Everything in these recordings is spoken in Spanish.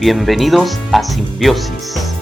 Bienvenidos a Simbiosis,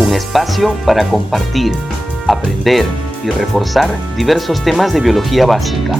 un espacio para compartir, aprender y reforzar diversos temas de biología básica.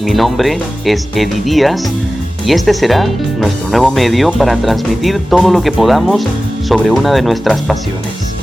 Mi nombre es Eddie Díaz y este será nuestro nuevo medio para transmitir todo lo que podamos sobre una de nuestras pasiones,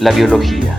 la biología.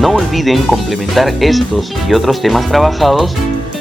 No olviden complementar estos y otros temas trabajados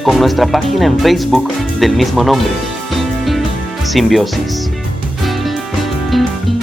con nuestra página en Facebook del mismo nombre, Simbiosis.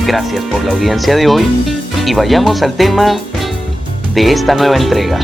Gracias por la audiencia de hoy y vayamos al tema de esta nueva entrega.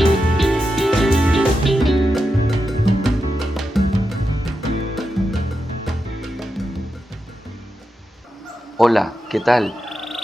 Hola, ¿qué tal?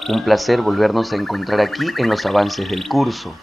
Un placer volvernos a encontrar aquí en los avances del curso.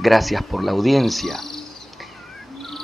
Gracias por la audiencia.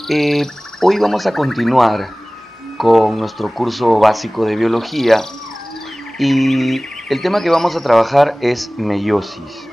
Eh, hoy vamos a continuar con nuestro curso básico de biología y el tema que vamos a trabajar es meiosis.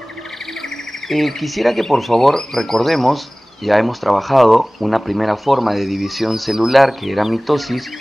Eh, quisiera que por favor recordemos, ya hemos trabajado una primera forma de división celular que era mitosis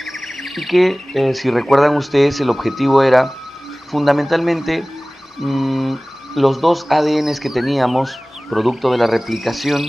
y que eh, si recuerdan ustedes el objetivo era fundamentalmente mm, los dos ADNs que teníamos producto de la replicación,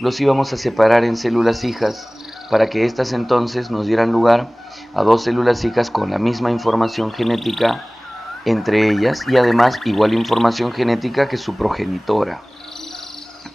los íbamos a separar en células hijas para que éstas entonces nos dieran lugar a dos células hijas con la misma información genética entre ellas y además igual información genética que su progenitora.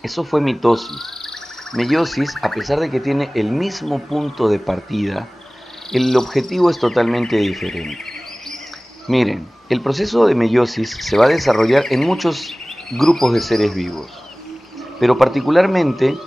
Eso fue mitosis. Meiosis, a pesar de que tiene el mismo punto de partida, el objetivo es totalmente diferente. Miren, el proceso de meiosis se va a desarrollar en muchos grupos de seres vivos. Pero particularmente,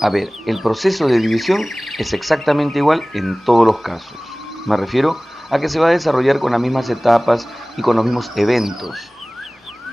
a ver, el proceso de división es exactamente igual en todos los casos. Me refiero a que se va a desarrollar con las mismas etapas y con los mismos eventos.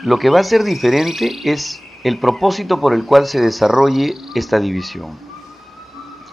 Lo que va a ser diferente es el propósito por el cual se desarrolle esta división.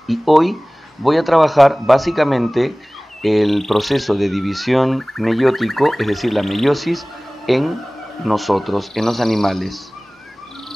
Y hoy voy a trabajar básicamente el proceso de división meiótico, es decir, la meiosis, en nosotros, en los animales.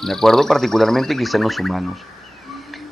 ¿de acuerdo? Particularmente quizá en los humanos.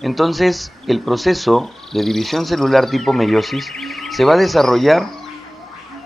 Entonces, el proceso de división celular tipo meiosis se va a desarrollar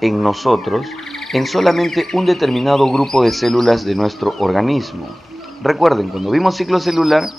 en nosotros en solamente un determinado grupo de células de nuestro organismo. Recuerden, cuando vimos ciclo celular,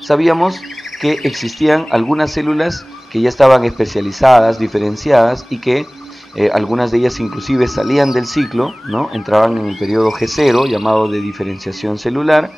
sabíamos que existían algunas células que ya estaban especializadas, diferenciadas y que eh, algunas de ellas inclusive salían del ciclo, ¿no? entraban en el periodo G0 llamado de diferenciación celular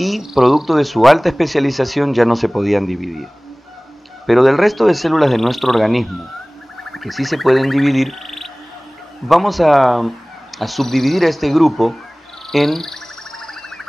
y producto de su alta especialización ya no se podían dividir. Pero del resto de células de nuestro organismo, que sí se pueden dividir, vamos a, subdividir a este grupo en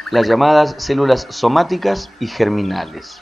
las llamadas células somáticas y germinales.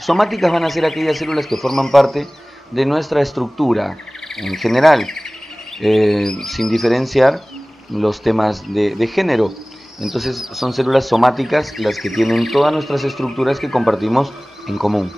Somáticas van a ser aquellas células que forman parte de nuestra estructura en general, eh, sin diferenciar los temas de género. Entonces son células somáticas las que tienen todas nuestras estructuras que compartimos en común.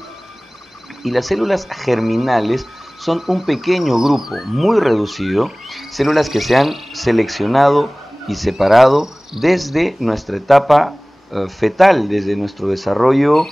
Y las células germinales son un pequeño grupo muy reducido, células que se han seleccionado y separado desde nuestra etapa eh, fetal, desde nuestro desarrollo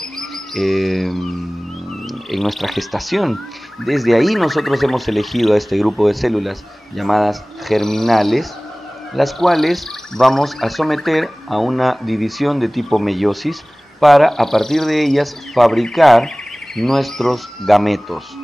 eh, en nuestra gestación. Desde ahí nosotros hemos elegido a este grupo de células llamadas germinales las cuales vamos a someter a una división de tipo meiosis para a partir de ellas fabricar nuestros gametos,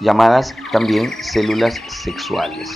llamadas también células sexuales.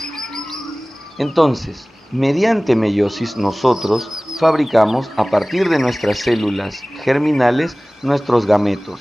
Entonces, mediante meiosis nosotros fabricamos a partir de nuestras células germinales nuestros gametos.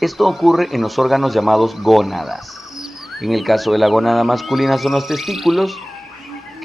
Esto ocurre en los órganos llamados gónadas. En el caso de la gónada masculina son los testículos,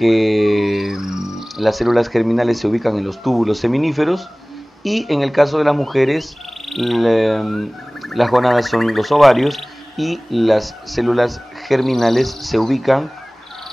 que mm, las células germinales se ubican en los túbulos seminíferos y en el caso de las mujeres mm, las gonadas son los ovarios y las células germinales se ubican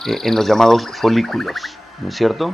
eh, en los llamados folículos, ¿no es cierto?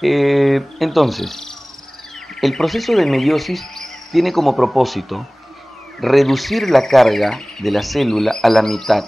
Eh, entonces, el proceso de meiosis tiene como propósito reducir la carga de la célula a la mitad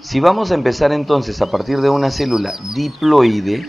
si vamos a empezar entonces a partir de una célula diploide,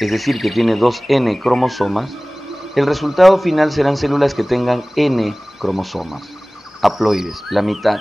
es decir, que tiene dos N cromosomas, el resultado final serán células que tengan N cromosomas. haploides, la mitad.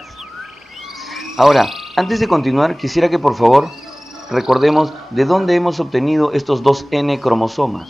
Ahora, antes de continuar, quisiera que por favor recordemos de dónde hemos obtenido estos dos N cromosomas.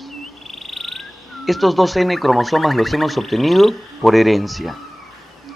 Estos dos N cromosomas los hemos obtenido por herencia.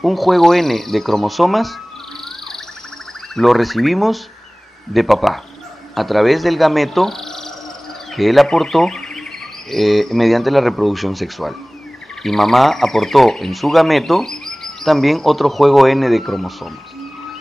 Un juego N de cromosomas lo recibimos de papá a través del gameto que él aportó eh, mediante la reproducción sexual. Y mamá aportó en su gameto también otro juego N de cromosomas.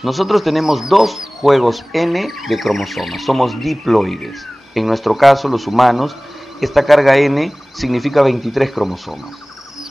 Nosotros tenemos dos juegos N de cromosomas, somos diploides. En nuestro caso, los humanos, esta carga N significa 23 cromosomas.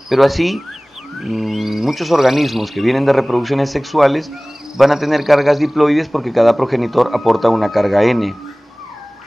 Pero así, mm, muchos organismos que vienen de reproducciones sexuales van a tener cargas diploides porque cada progenitor aporta una carga N.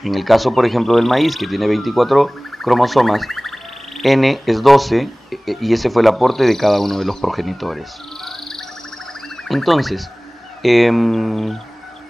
En el caso, por ejemplo, del maíz, que tiene 24 cromosomas, N es 12 e, y ese fue el aporte de cada uno de los progenitores. Entonces, em,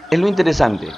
es lo interesante.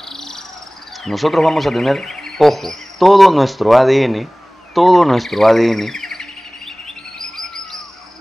Nosotros vamos a tener, ojo, todo nuestro ADN, todo nuestro ADN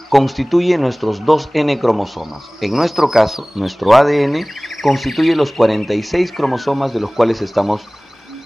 constituye nuestros dos N cromosomas. En nuestro caso, nuestro ADN constituye los 46 cromosomas de los cuales estamos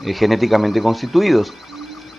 eh, genéticamente constituidos.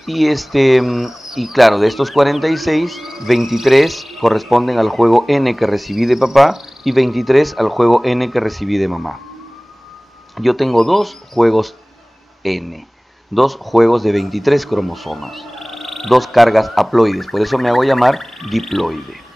Y, este, mm, y claro, de estos 46, 23 corresponden al juego N que recibí de papá y 23 al juego N que recibí de mamá. Yo tengo dos juegos N, dos juegos de 23 cromosomas, dos cargas haploides, por eso me hago llamar diploide.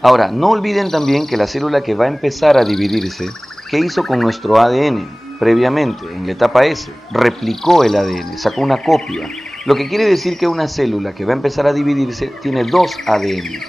Ahora, no olviden también que la célula que va a empezar a dividirse, ¿qué hizo con nuestro ADN previamente en la etapa S? Replicó el ADN, sacó una copia, lo que quiere decir que una célula que va a empezar a dividirse tiene dos ADN.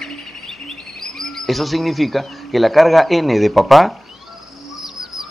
Eso significa que la carga N de papá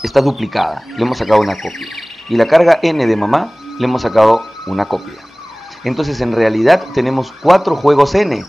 está duplicada, le hemos sacado una copia. Y la carga N de mamá le hemos sacado una copia. Entonces en realidad tenemos cuatro juegos N.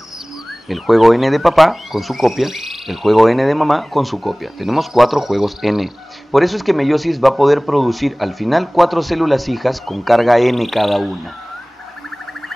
El juego N de papá con su copia, el juego N de mamá con su copia. Tenemos cuatro juegos N. Por eso es que meiosis va a poder producir al final cuatro células hijas con carga N cada una.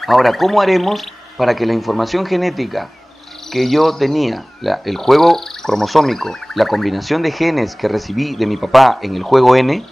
Ahora, ¿cómo haremos para que la información genética que yo tenía, el juego cromosómico, la combinación de genes que recibí de mi papá en el juego N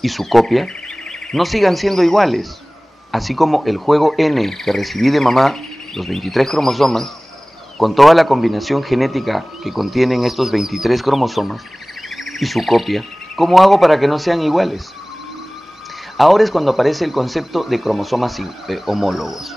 y su copia, no sigan siendo iguales? Así como el juego N que recibí de mamá, los 23 cromosomas, con toda la combinación genética que contienen estos 23 cromosomas y su copia, ¿cómo hago para que no sean iguales? Ahora es cuando aparece el concepto de cromosomas homólogos.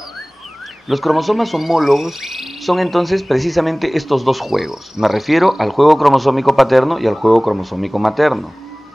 Los cromosomas homólogos son entonces precisamente estos dos juegos. Me refiero al juego cromosómico paterno y al juego cromosómico materno.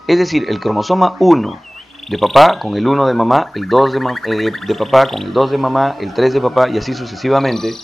Es decir, el cromosoma 1 de papá con el 1 de mamá, el 2 de, eh, de, papá con el 2 de mamá, el 3 de papá y así sucesivamente,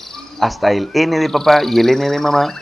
hasta el N de papá y el N de mamá,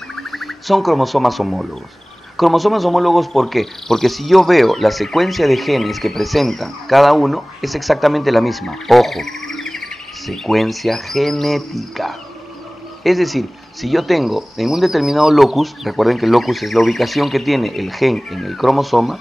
son cromosomas homólogos. Cromosomas homólogos, ¿por qué? Porque si yo veo la secuencia de genes que presentan cada uno, es exactamente la misma. Ojo, secuencia genética. Es decir, si yo tengo en un determinado locus, recuerden que el locus es la ubicación que tiene el gen en el cromosoma,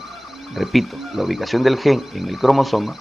repito, la ubicación del gen en el cromosoma,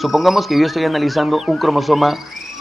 supongamos que yo estoy analizando un cromosoma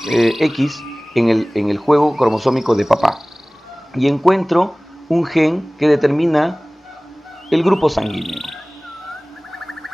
eh, X en el, en el juego cromosómico de papá y encuentro un gen que determina el grupo sanguíneo.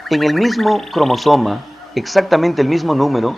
En el mismo cromosoma, exactamente el mismo número,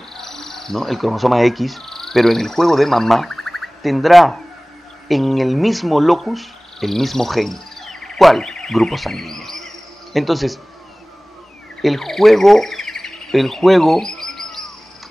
¿no? el cromosoma X, pero en el juego de mamá, tendrá en el mismo locus el mismo gen. ¿Cuál? Grupo sanguíneo. Entonces, el juego, el juego,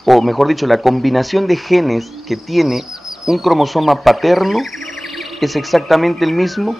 o mejor dicho, la combinación de genes que tiene un cromosoma paterno es exactamente el mismo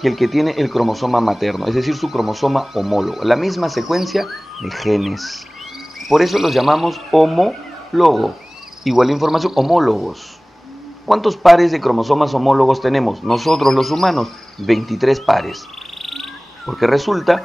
que el que tiene el cromosoma materno, es decir, su cromosoma homólogo, la misma secuencia de genes. Por eso los llamamos homólogo. Igual información, homólogos. ¿Cuántos pares de cromosomas homólogos tenemos? Nosotros los humanos, 23 pares. Porque resulta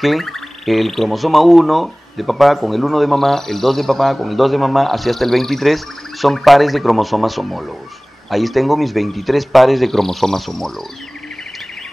que el cromosoma 1 de papá con el 1 de mamá, el 2 de papá con el 2 de mamá, así hasta el 23, son pares de cromosomas homólogos. Ahí tengo mis 23 pares de cromosomas homólogos.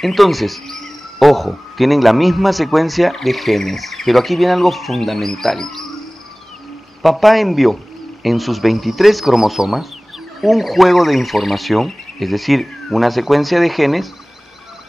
Entonces, ojo, tienen la misma secuencia de genes, pero aquí viene algo fundamental. Papá envió en sus 23 cromosomas un juego de información, es decir, una secuencia de genes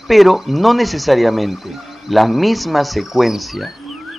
pero no necesariamente la misma secuencia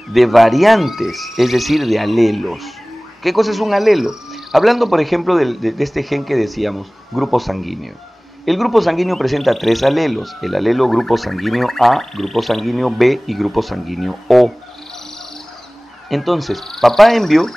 de variantes, es decir, de alelos. ¿Qué cosa es un alelo? Hablando, por ejemplo, de, este gen que decíamos, grupo sanguíneo. El grupo sanguíneo presenta tres alelos, el alelo grupo sanguíneo A, grupo sanguíneo B y grupo sanguíneo O. Entonces, papá envió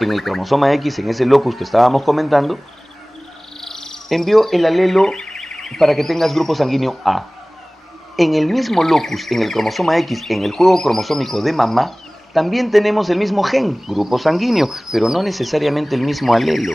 en el cromosoma X, en ese locus que estábamos comentando, envió el alelo para que tengas grupo sanguíneo A. En el mismo locus, en el cromosoma X, en el juego cromosómico de mamá, también tenemos el mismo gen, grupo sanguíneo, pero no necesariamente el mismo alelo.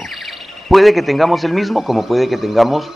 Puede que tengamos el mismo, como puede que tengamos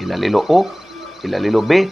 el alelo O, el alelo B.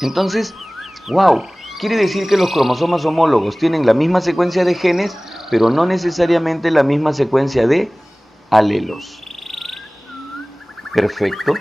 Entonces, wow, quiere decir que los cromosomas homólogos tienen la misma secuencia de genes, pero no necesariamente la misma secuencia de alelos. Perfecto.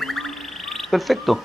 Perfecto.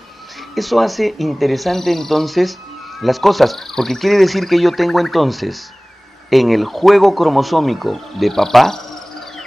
Eso hace interesante entonces las cosas, porque quiere decir que yo tengo entonces en el juego cromosómico de papá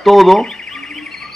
todo,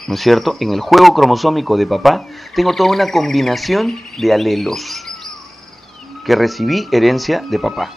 ¿no es cierto? En el juego cromosómico de papá tengo toda una combinación de alelos que recibí herencia de papá.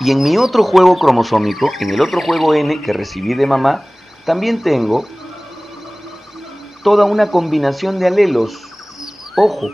Y en mi otro juego cromosómico, en el otro juego N que recibí de mamá, también tengo toda una combinación de alelos. Ojo,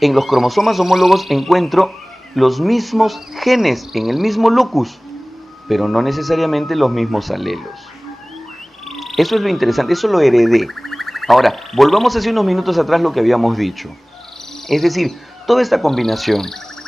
en los cromosomas homólogos encuentro los mismos genes en el mismo locus, pero no necesariamente los mismos alelos. Eso es lo interesante, eso lo heredé. Ahora, volvamos hace unos minutos atrás lo que habíamos dicho. Es decir, toda esta combinación,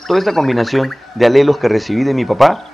toda esta combinación de alelos que recibí de mi papá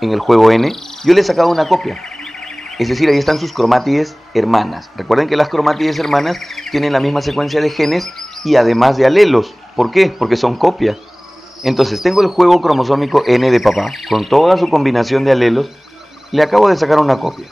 en el juego N, yo le he sacado una copia. Es decir, ahí están sus cromátides hermanas. Recuerden que las cromátides hermanas tienen la misma secuencia de genes y además de alelos. ¿Por qué? Porque son copias. Entonces tengo el juego cromosómico N de papá con toda su combinación de alelos. Le acabo de sacar una copia.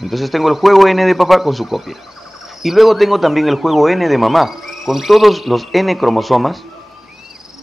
Entonces tengo el juego N de papá con su copia. Y luego tengo también el juego N de mamá con todos los N cromosomas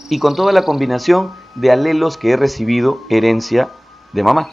y con toda la combinación de alelos que he recibido herencia de mamá.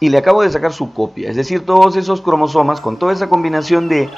Y le acabo de sacar su copia. Es decir, todos esos cromosomas con toda esa combinación de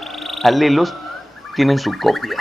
alelos tienen su copia.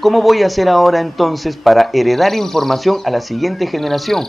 ¿Cómo voy a hacer ahora entonces para heredar información a la siguiente generación?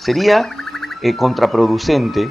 Sería eh, contraproducente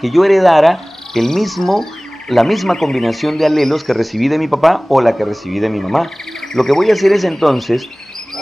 que yo heredara el mismo, la misma combinación de alelos que recibí de mi papá o la que recibí de mi mamá. Lo que voy a hacer es entonces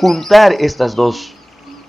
juntar estas dos,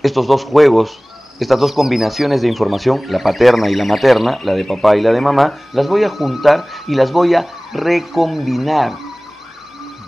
estos dos juegos, estas dos combinaciones de información, la paterna y la materna, la de papá y la de mamá, las voy a juntar y las voy a recombinar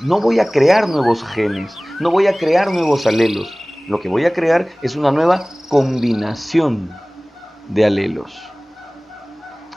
no voy a crear nuevos genes, no voy a crear nuevos alelos. Lo que voy a crear es una nueva combinación de alelos.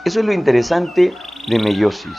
Eso es lo interesante de meiosis.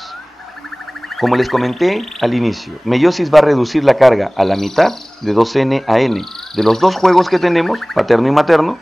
Como les comenté al inicio, meiosis va a reducir la carga a la mitad de 2n a n. De los dos juegos que tenemos, paterno y materno,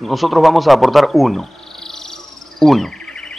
nosotros vamos a aportar uno. Uno.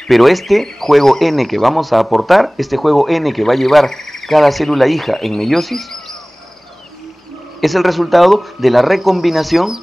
Pero este juego n que vamos a aportar, este juego n que va a llevar cada célula hija en meiosis es el resultado de la recombinación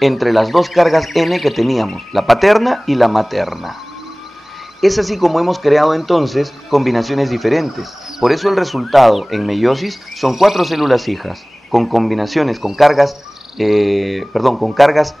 entre las dos cargas N que teníamos, la paterna y la materna. Es así como hemos creado entonces combinaciones diferentes. Por eso el resultado en meiosis son cuatro células hijas con combinaciones, con cargas, eh, perdón, con cargas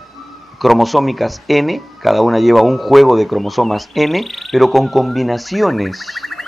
cromosómicas N, cada una lleva un juego de cromosomas N, pero con combinaciones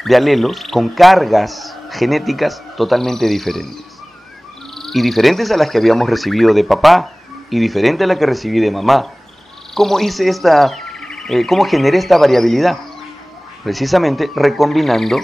de alelos, con cargas genéticas totalmente diferentes. Y diferentes a las que habíamos recibido de papá y diferente a la que recibí de mamá. ¿Cómo hice esta, eh, cómo generé esta variabilidad? Precisamente recombinando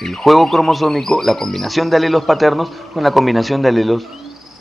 el juego cromosómico, la combinación de alelos paternos con la combinación de alelos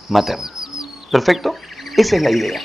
maternos. ¿Perfecto? Esa es la idea.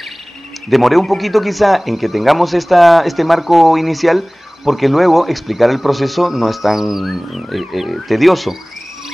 Demoré un poquito quizá en que tengamos esta, este marco inicial porque luego explicar el proceso no es tan eh, eh, tedioso.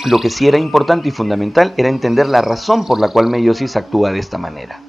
Lo que sí era importante y fundamental era entender la razón por la cual meiosis actúa de esta manera.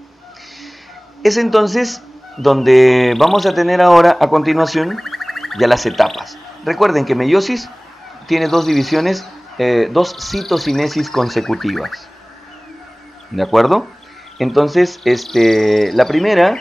Es entonces donde vamos a tener ahora a continuación ya las etapas. Recuerden que meiosis tiene dos divisiones, eh, dos citocinesis consecutivas. ¿De acuerdo? Entonces, este, la primera,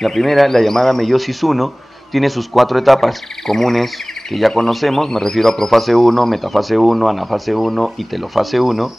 la primera, la llamada meiosis 1, tiene sus cuatro etapas comunes que ya conocemos, me refiero a profase 1, metafase 1, anafase 1 y telofase 1.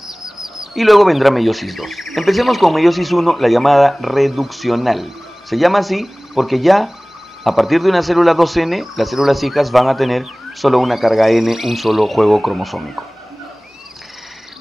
y luego vendrá meiosis 2. Empecemos con meiosis 1, la llamada reduccional. Se llama así porque ya a partir de una célula 2N, las células hijas van a tener solo una carga N, un solo juego cromosómico.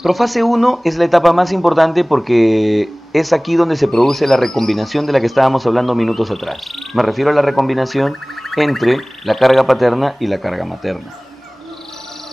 Profase 1 es la etapa más importante porque es aquí donde se produce la recombinación de la que estábamos hablando minutos atrás. Me refiero a la recombinación entre la carga paterna y la carga materna.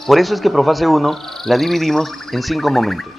Por eso es que profase 1 la dividimos en cinco momentos.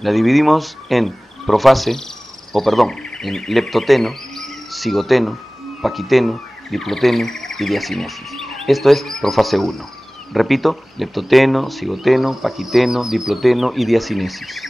La dividimos en profase, o perdón, en leptoteno, cigoteno, paquiteno, diploteno y diacinesis. Esto es profase 1. Repito, leptoteno, cigoteno, paquiteno, diploteno y diacinesis.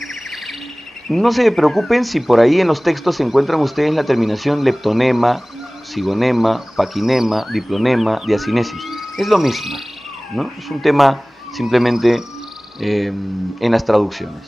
No se preocupen si por ahí en los textos se encuentran ustedes la terminación leptonema, cigonema, paquinema, diplonema, diacinesis. Es lo mismo, ¿no? Es un tema simplemente em, en las traducciones.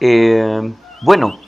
Em, bueno,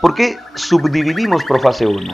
¿por qué subdividimos profase 1?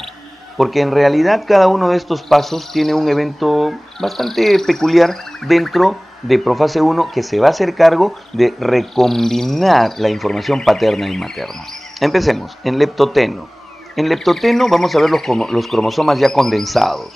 Porque en realidad cada uno de estos pasos tiene un evento bastante peculiar dentro de Profase 1 que se va a hacer cargo de recombinar la información paterna y materna. Empecemos, en leptoteno. En leptoteno vamos a ver los, los cromosomas ya condensados,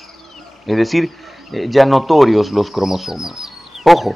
es decir, eh, ya notorios los cromosomas. Ojo,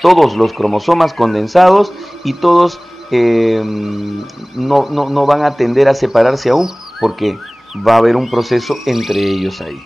todos los cromosomas condensados y todos eh, no, no van a tender a separarse aún porque va a haber un proceso entre ellos ahí.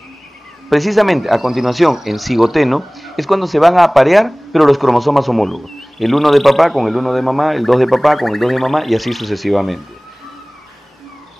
Precisamente a continuación, en cigoteno, es cuando se van a aparear, pero los cromosomas homólogos. El 1 de papá con el 1 de mamá, el 2 de papá con el 2 de mamá y así sucesivamente.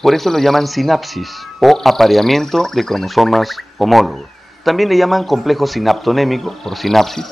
Por eso lo llaman sinapsis o apareamiento de cromosomas homólogos. También le llaman complejo sinaptonémico por sinapsis.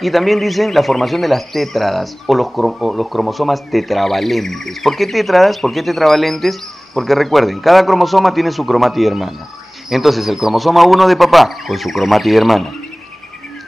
Y también dicen la formación de las tétradas o los, o los cromosomas tetravalentes. ¿Por qué tétradas? ¿Por qué tetravalentes? Porque recuerden, cada cromosoma tiene su cromátida hermana. Entonces el cromosoma 1 de papá con su cromátida hermana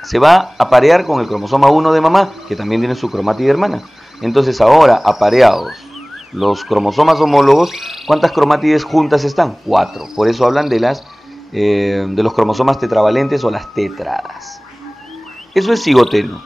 se va a aparear con el cromosoma 1 de mamá, que también tiene su cromátida hermana. Entonces ahora apareados los cromosomas homólogos, ¿cuántas cromátides juntas están? Cuatro. Por eso hablan de, las, eh, de los cromosomas tetravalentes o las tetradas. Eso es cigoteno.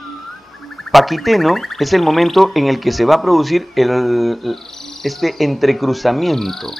Paquiteno es el momento en el que se va a producir el, este entrecruzamiento,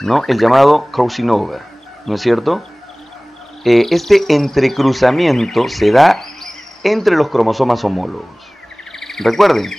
¿no? el llamado crossing over, ¿no es cierto? Eh, este entrecruzamiento se da entre los cromosomas homólogos. Recuerden,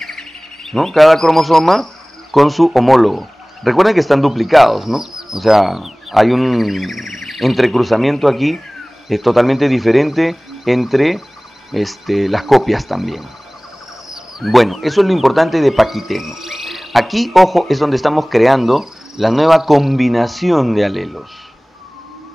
¿no? cada cromosoma con su homólogo. Recuerden que están duplicados, ¿no? O sea, hay un entrecruzamiento aquí es totalmente diferente entre este, las copias también. Bueno, eso es lo importante de Paquiteno. Aquí, ojo, es donde estamos creando la nueva combinación de alelos.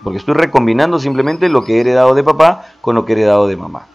Porque estoy recombinando simplemente lo que he heredado de papá con lo que he heredado de mamá.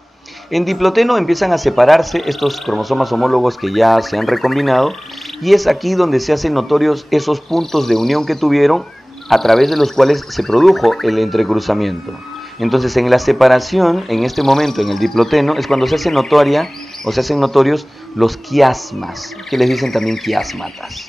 En diploteno empiezan a separarse estos cromosomas homólogos que ya se han recombinado y es aquí donde se hacen notorios esos puntos de unión que tuvieron a través de los cuales se produjo el entrecruzamiento. Entonces en la separación, en este momento en el diploteno, es cuando se hace notoria o se hacen notorios los quiasmas, que les dicen también quiasmatas.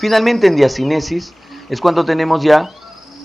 Finalmente en diacinesis es cuando tenemos ya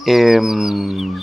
em,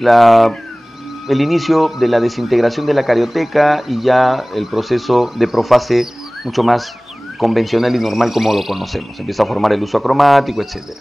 el inicio de la desintegración de la carioteca y ya el proceso de profase mucho más convencional y normal como lo conocemos. Empieza a formar el uso acromático, etc.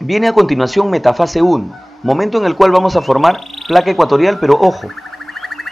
Viene a continuación metafase 1, momento en el cual vamos a formar placa ecuatorial, pero ojo,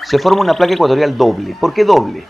se forma una placa ecuatorial doble. ¿Por qué doble?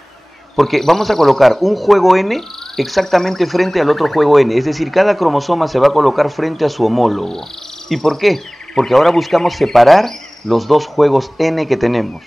Porque vamos a colocar un juego N exactamente frente al otro juego N. Es decir, cada cromosoma se va a colocar frente a su homólogo. ¿Y por qué? Porque ahora buscamos separar los dos juegos N que tenemos.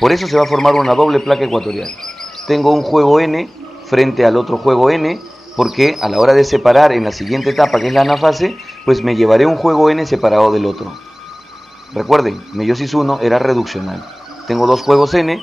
Por eso se va a formar una doble placa ecuatorial. Tengo un juego N frente al otro juego N, porque a la hora de separar en la siguiente etapa, que es la anafase, pues me llevaré un juego N separado del otro. Recuerden, meiosis 1 era reduccional tengo dos juegos N,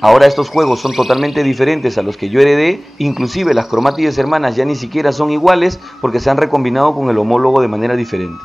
ahora estos juegos son totalmente diferentes a los que yo heredé, inclusive las cromátides hermanas ya ni siquiera son iguales porque se han recombinado con el homólogo de manera diferente.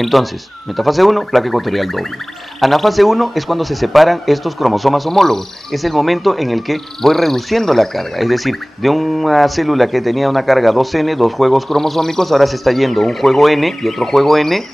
Entonces, metafase 1, placa ecuatorial doble. Anafase 1 es cuando se separan estos cromosomas homólogos. Es el momento en el que voy reduciendo la carga. Es decir, de una célula que tenía una carga 2N, dos juegos cromosómicos, ahora se está yendo un juego N y otro juego N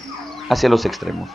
hacia los extremos.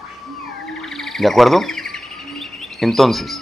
¿De acuerdo? Entonces,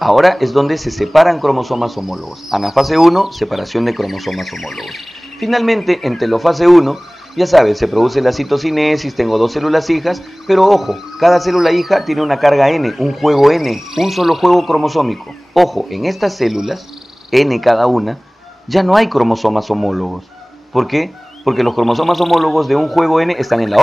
Ahora es donde se separan cromosomas homólogos. Anafase 1, separación de cromosomas homólogos. Finalmente, en telofase 1, ya sabes, se produce la citocinesis, tengo dos células hijas, pero ojo, cada célula hija tiene una carga N, un juego N, un solo juego cromosómico. Ojo, en estas células, N cada una, ya no hay cromosomas homólogos. ¿Por qué? Porque los cromosomas homólogos de un juego N están en la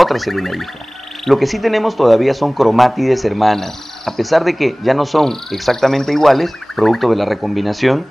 otra célula hija. Lo que sí tenemos todavía son cromátides hermanas. A pesar de que ya no son exactamente iguales, producto de la recombinación,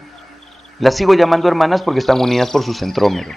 las sigo llamando hermanas porque están unidas por su centrómero.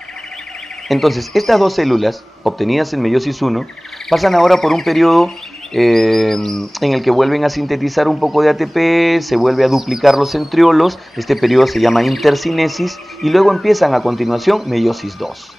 Entonces, estas dos células, obtenidas en meiosis 1, pasan ahora por un periodo eh, en el que vuelven a sintetizar un poco de ATP, se vuelve a duplicar los centriolos, este periodo se llama intercinesis, y luego empiezan a continuación meiosis 2.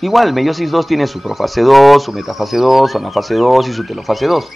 Igual, meiosis 2 tiene su profase 2, su metafase 2, su anafase 2 y su telofase 2.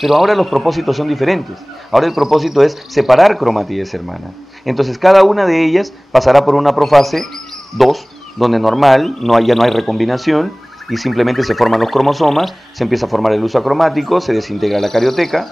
Pero ahora los propósitos son diferentes. Ahora el propósito es separar cromátides hermanas. Entonces cada una de ellas pasará por una profase 2 donde normal, no hay, ya no hay recombinación y simplemente se forman los cromosomas, se empieza a formar el uso acromático, se desintegra la carioteca.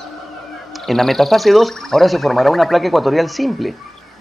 En la metafase 2 ahora se formará una placa ecuatorial simple,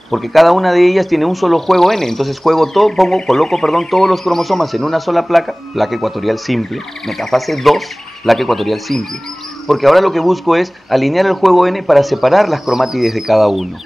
porque cada una de ellas tiene un solo juego N, entonces juego todo, pongo, coloco, perdón, todos los cromosomas en una sola placa, placa ecuatorial simple, metafase 2, placa ecuatorial simple, porque ahora lo que busco es alinear el juego N para separar las cromátides de cada uno.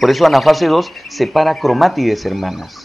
Por eso anafase 2 separa cromátides hermanas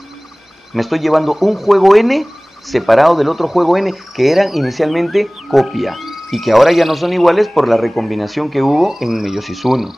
me estoy llevando un juego n separado del otro juego n que eran inicialmente copia y que ahora ya no son iguales por la recombinación que hubo en meiosis 1.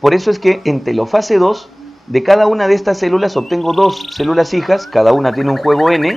Por eso es que en telofase 2, de cada una de estas células obtengo dos células hijas, cada una tiene un juego n,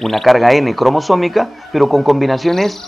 una carga n cromosómica, pero con combinaciones,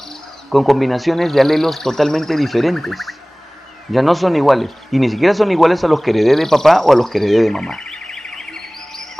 con combinaciones de alelos totalmente diferentes. Ya no son iguales, y ni siquiera son iguales a los que heredé de papá o a los que heredé de mamá.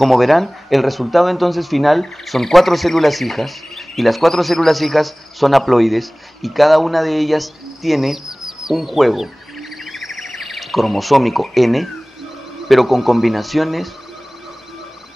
Como verán, el resultado entonces final son cuatro células hijas y las cuatro células hijas son haploides y cada una de ellas tiene un juego cromosómico N, pero con combinaciones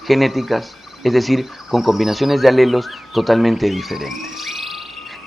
genéticas, es decir, con combinaciones de alelos totalmente diferentes.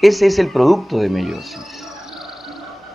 Ese es el producto de meiosis.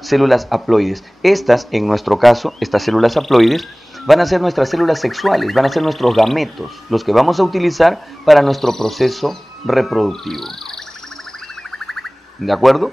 Células haploides. Estas, en nuestro caso, estas células haploides, van a ser nuestras células sexuales, van a ser nuestros gametos, los que vamos a utilizar para nuestro proceso reproductivo. ¿De acuerdo?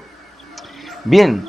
Bien,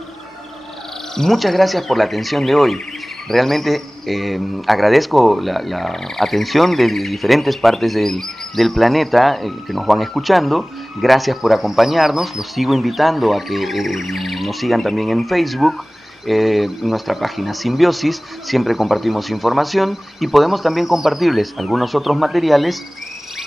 muchas gracias por la atención de hoy. Realmente em, agradezco la, atención de diferentes partes del, planeta eh, que nos van escuchando. Gracias por acompañarnos. Los sigo invitando a que em, nos sigan también en Facebook eh, nuestra página Simbiosis, siempre compartimos información y podemos también compartirles algunos otros materiales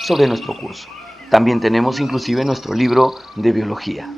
sobre nuestro curso. También tenemos inclusive nuestro libro de biología.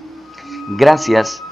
Gracias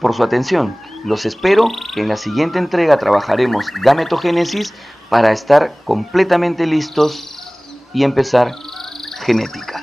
por su atención. Los espero en la siguiente entrega trabajaremos gametogénesis para estar completamente listos y empezar genética.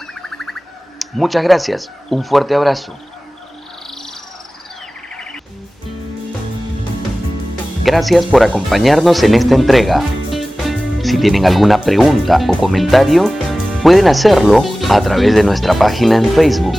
Muchas gracias, un fuerte abrazo. Gracias por acompañarnos en esta entrega. Si tienen alguna pregunta o comentario, pueden hacerlo a través de nuestra página en Facebook,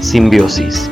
Simbiosis.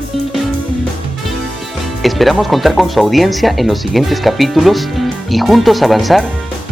Esperamos contar con su audiencia en los siguientes capítulos y juntos avanzar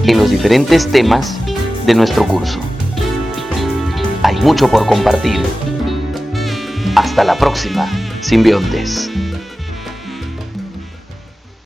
en los diferentes temas de nuestro curso. Hay mucho por compartir. Hasta la próxima, simbiontes.